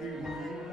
Ooh.